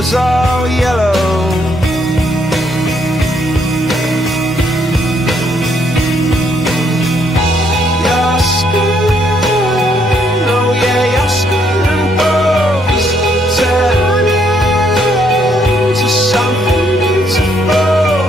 was all yellow. Your skin, oh yeah, your skin bones turn into something beautiful.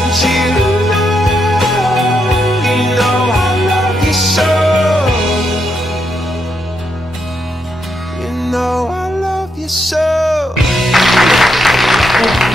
And you know, you know I love you so. You know I love you so.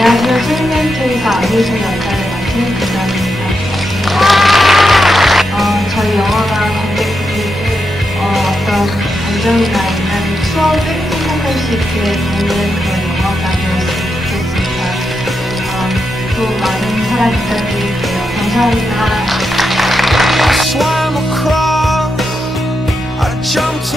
네, 안녕하세요. 슬기멘토에서 안희준 역할을 맡은 김나입니다 어, 저희 영화가 관객들이 어, 어떤 감정이나 아니면 추억을 생각할 수 있게 되는 그런 영화가 되었으면 좋겠습니다. 어, 또 많은 사랑 부탁드릴게요. 감사합니다.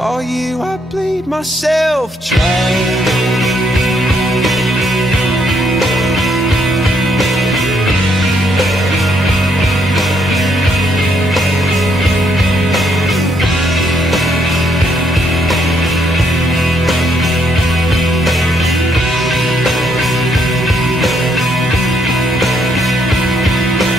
For you I bleed myself dry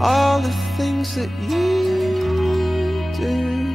all the things that you do.